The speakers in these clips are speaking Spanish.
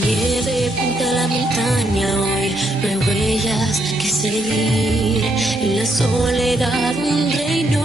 nieve punta la montaña hoy no hay huellas que seguir. En la soledad un reino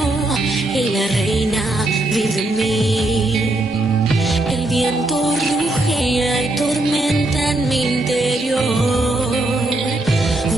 y la reina vive en mí. El viento ruge y hay tormenta en mi interior.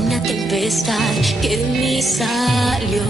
Una tempestad que de mí salió.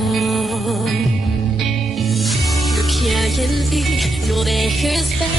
Lo que hay en ti no dejes ver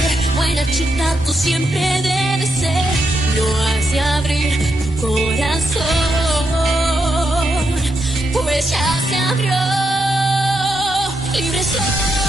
Buena chica, tú siempre debes ser. No has de abrir tu corazón, pues ya se abrió. Libre soy,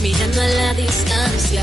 Mirando a la distancia,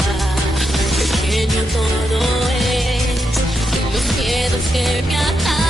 pequeño todo es, y los miedos que me atacan.